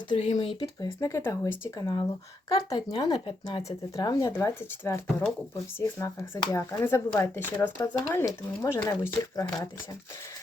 Дорогі мої підписники та гості каналу. Карта дня на 15 травня 2024 року по всіх знаках зодіака. Не забувайте, що розклад загальний, тому може не в усіх програтися.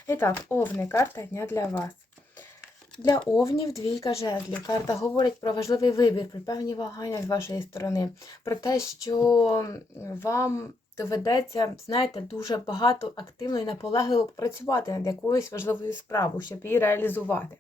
І так, овни, карта дня для вас. Для овнів двійка жезлів. Карта говорить про важливий вибір, про певні вагання з вашої сторони, про те, що вам доведеться, знаєте, дуже багато активно і наполегливо працювати над якоюсь важливою справою, щоб її реалізувати.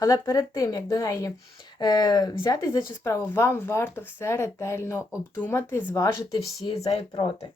Але перед тим, як до неї е, взятись за цю справу, вам варто все ретельно обдумати, зважити всі за і проти.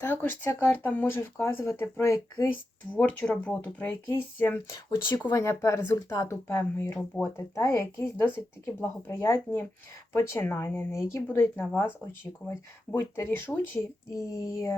Також ця карта може вказувати про якусь творчу роботу, про якісь ем, очікування результату певної роботи, та якісь досить такі благоприятні починання, на які будуть на вас очікувати. Будьте рішучі і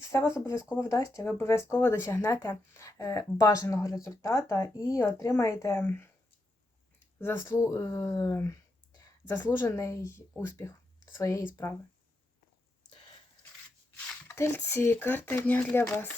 все вас обов'язково вдасться. Ви обов'язково досягнете е, бажаного результата і отримаєте е, заслужений успіх своєї справи. Тельці, карта дня для вас.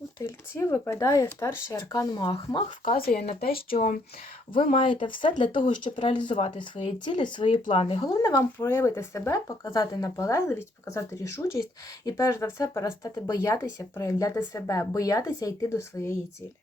У тельці випадає старший аркан Мах. Мах вказує на те, що ви маєте все для того, щоб реалізувати свої цілі, свої плани. Головне вам проявити себе, показати наполегливість, показати рішучість і, перш за все, перестати боятися проявляти себе, боятися йти до своєї цілі.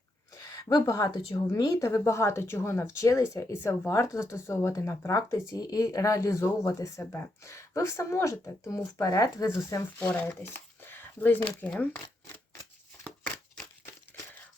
Ви багато чого вмієте, ви багато чого навчилися, і це варто застосовувати на практиці і реалізовувати себе. Ви все можете, тому вперед ви з усім впораєтесь. Близнюки.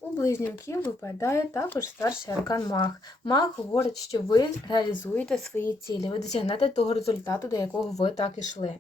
У близнюків випадає також старший аркан Маг. Маг говорить, що ви реалізуєте свої цілі, ви досягнете того результату, до якого ви так ішли.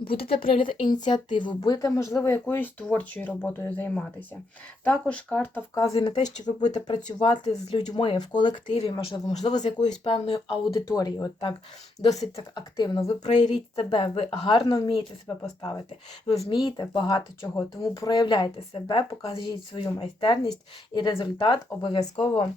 Будете проявляти ініціативу, будете, можливо, якоюсь творчою роботою займатися. Також карта вказує на те, що ви будете працювати з людьми в колективі, можливо, можливо, з якоюсь певною аудиторією, от так досить так активно. Ви проявіть себе, ви гарно вмієте себе поставити, ви вмієте багато чого, тому проявляйте себе, покажіть свою майстерність, і результат обов'язково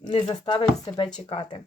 не заставить себе чекати.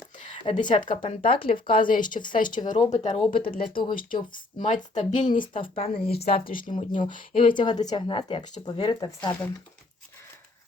Десятка пентаклів вказує, що все, що ви робите, робите для того, щоб мати стабільність та впевненість в завтрашньому дню. І ви цього досягнете, якщо повірите в себе.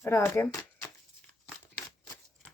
Раки.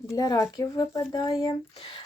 Для раків випадає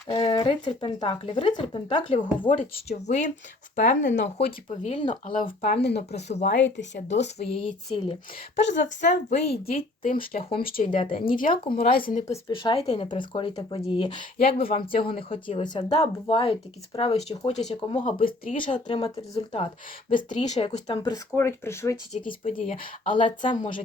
е, рицарь Пентаклів. Рицарь Пентаклів говорить, що ви впевнено, хоч і повільно, але впевнено просуваєтеся до своєї цілі. Перш за все, ви йдіть тим шляхом, що йдете. Ні в якому разі не поспішайте і не прискорюйте події. Як би вам цього не хотілося. Да, бувають такі справи, що хочеш якомога швидше отримати результат, швидше якось там прискорить, пришвидшить якісь події. Але це може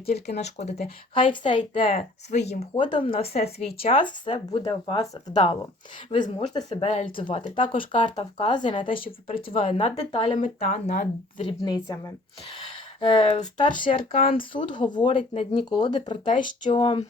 тільки нашкодити. Хай все йде своїм ходом, на все свій час, все буде у вас вдало. Ви зможете себе реалізувати. Також карта вказує на те, що ви працювали над деталями та над дрібницями. Е, Старший аркан суд говорить на дні колоди про те, що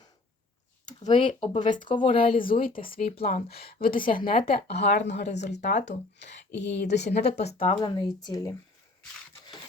ви обов'язково реалізуєте свій план. Ви досягнете гарного результату і досягнете поставленої цілі.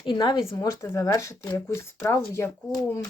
І навіть зможете завершити якусь справу, яку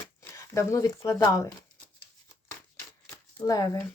давно відкладали. Леви.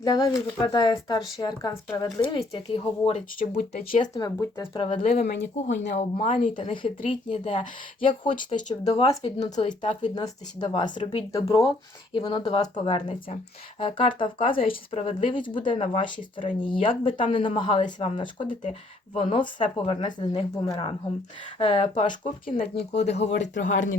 Для левів випадає старший аркан справедливість, який говорить, що будьте чесними, будьте справедливими, нікого не обманюйте, не хитріть ніде. Як хочете, щоб до вас відносились, так відноситися до вас. Робіть добро, і воно до вас повернеться. Е, Карта вказує, що справедливість буде на вашій стороні. Як би там не намагалися вам нашкодити, воно все повернеться до них бумерангом. Е, Паш Кубків на дні колоди говорить про гарні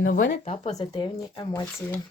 новини та позитивні емоції.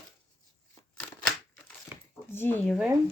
Діви.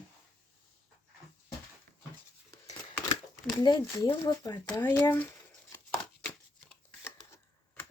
Для дів випадає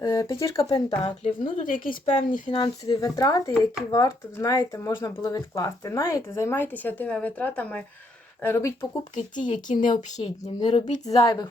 е, п'ятірка пентаклів. Ну, тут якісь певні фінансові витрати, які варто, знаєте, можна було відкласти. Знаєте, займайтеся тими витратами, е, робіть покупки ті, які необхідні. Не робіть зайвих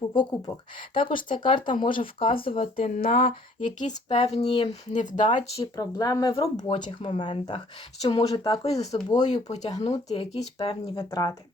покупок. Також ця карта може вказувати на якісь певні невдачі, проблеми в робочих моментах, що може також за собою потягнути якісь певні витрати.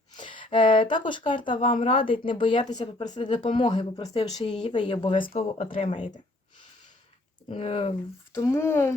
Е, Також карта вам радить не боятися попросити допомоги, попросивши її, ви її обов'язково отримаєте. Е, Тому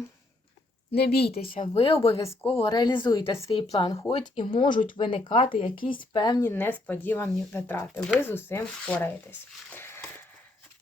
не бійтеся, ви обов'язково реалізуєте свій план, хоч і можуть виникати якісь певні несподівані витрати. Ви з усім впораєтесь.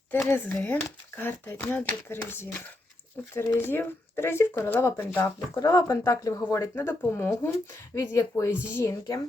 Терези, карта дня для терезів. Терезів. Терезів королева Пентаклів. Королева Пентаклів говорить на допомогу від якоїсь жінки,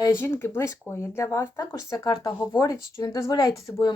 е, жінки близької для вас. Також ця карта говорить, що не дозволяйте собою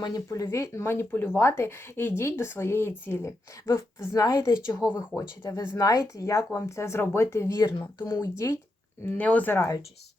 маніпулювати і йдіть до своєї цілі. Ви знаєте, чого ви хочете, ви знаєте, як вам це зробити вірно. Тому йдіть, не озираючись.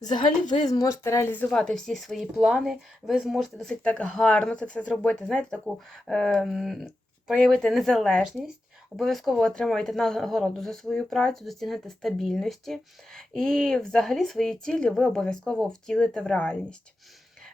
Взагалі, ви зможете реалізувати всі свої плани, ви зможете досить так гарно це все зробити. Знаєте, таку ем, проявити незалежність, обов'язково отримуєте нагороду за свою працю, досягнете стабільності, і взагалі свої цілі ви обов'язково втілите в реальність.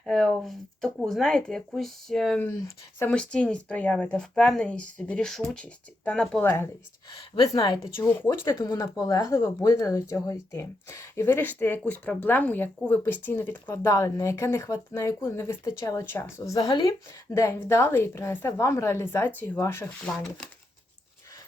Е, таку, знаєте, якусь ем, самостійність проявите, впевненість в собі, рішучість та наполегливість. Ви знаєте, чого хочете, тому наполегливо будете до цього йти. І вирішите якусь проблему, яку ви постійно відкладали, на, яке не хват... на яку не вистачало часу. Взагалі, день вдалий і принесе вам реалізацію ваших планів.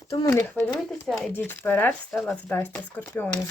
Тому не хвилюйтеся, ідіть вперед, все вас вдасться, скорпіони.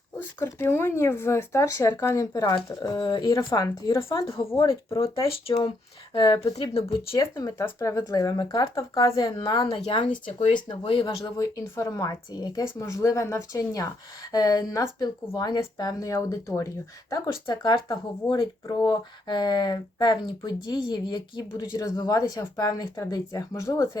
У скорпіонів старший аркан імператор Іерофант. Іерофант говорить про те, що е, потрібно бути чесними та справедливими. Карта вказує на наявність якоїсь нової важливої інформації, якесь можливе навчання, е, на спілкування з певною аудиторією. Також ця карта говорить про е, певні події, які будуть розвиватися в певних традиціях. Можливо, це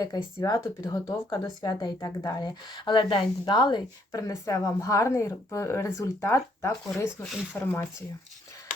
якесь свято, підготовка до свята і так далі. Але день вдалий принесе вам гарний результат та корисну інформацію.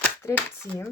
Стрільці.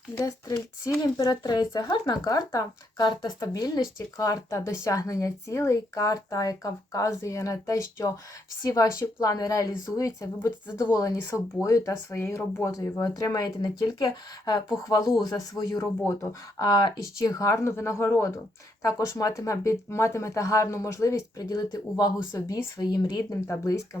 Для стрільців імператриця гарна карта, карта стабільності, карта досягнення цілей, карта, яка вказує на те, що всі ваші плани реалізуються, ви будете задоволені собою та своєю роботою. Ви отримаєте не тільки е, похвалу за свою роботу, а і ще гарну винагороду. Також матиме, матимете гарну можливість приділити увагу собі, своїм рідним та близьким,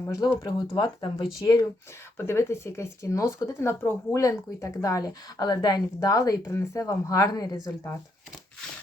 можливо, приготувати там вечерю, подивитися якесь кіно, сходити на прогулянку і так далі. Але день вдалий і принесе вам гарний результат.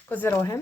Козироги.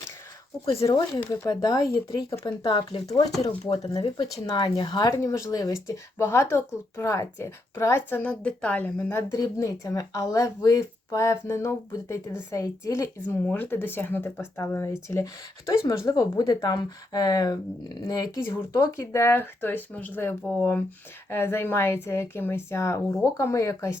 У Козірогів випадає трійка пентаклів, творча робота, нові починання, гарні можливості, багато праці, праця над деталями, над дрібницями, але ви впевнено будете йти до цієї цілі і зможете досягнути поставленої цілі. Хтось, можливо, буде там е, не якийсь гурток іде, хтось, можливо, е, займається якимись уроками, якась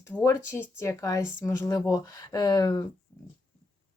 творчість, якась, можливо, е,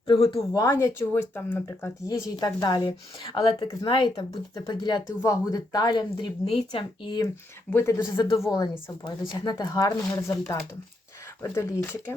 приготування чогось, там, наприклад, їжі і так далі. Але так знаєте, будете приділяти увагу деталям, дрібницям і будете дуже задоволені собою, досягнете гарного результату. Водолійчики.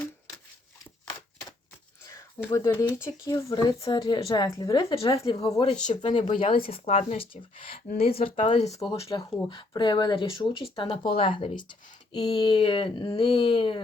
У водолійчиків рицар жезлів. Рицар жезлів говорить, щоб ви не боялися складнощів, не зверталися зі свого шляху, проявили рішучість та наполегливість. І не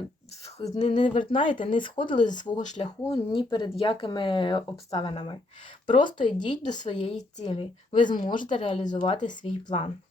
не, не, знаєте, не сходили зі свого шляху ні перед якими обставинами. Просто йдіть до своєї цілі. Ви зможете реалізувати свій план.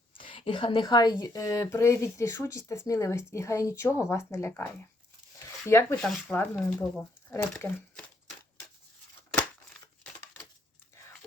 І нехай е, проявіть рішучість та сміливість, і хай нічого вас не лякає. Як би там складно не було. Рибки.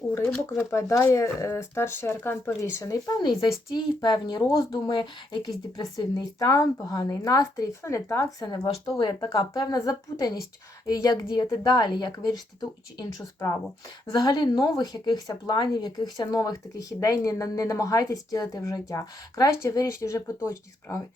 У рибок випадає е, старший аркан повішений. Певний застій, певні роздуми, якийсь депресивний стан, поганий настрій, все не так, все не влаштовує така певна запутаність, як діяти далі, як вирішити ту чи іншу справу. Взагалі, нових якихось планів, якихось нових таких ідей не, не намагайтесь втілити в життя. Краще вирішити вже поточні справи.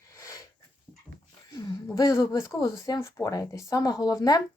Ви обов'язково з усім впораєтесь. Саме головне.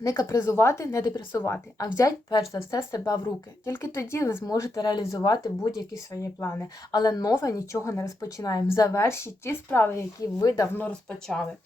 Не капризувати, не депресувати, а взять, перш за все, себе в руки. Тільки тоді ви зможете реалізувати будь-які свої плани. Але нове нічого не розпочинаємо. Завершіть ті справи, які ви давно розпочали,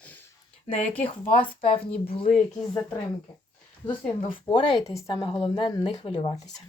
на яких у вас певні були якісь затримки. З усім ви впораєтесь, саме головне не хвилюватися.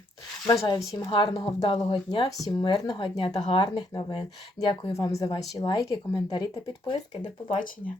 Бажаю всім гарного, вдалого дня, всім мирного дня та гарних новин. Дякую вам за ваші лайки, коментарі та підписки. До побачення!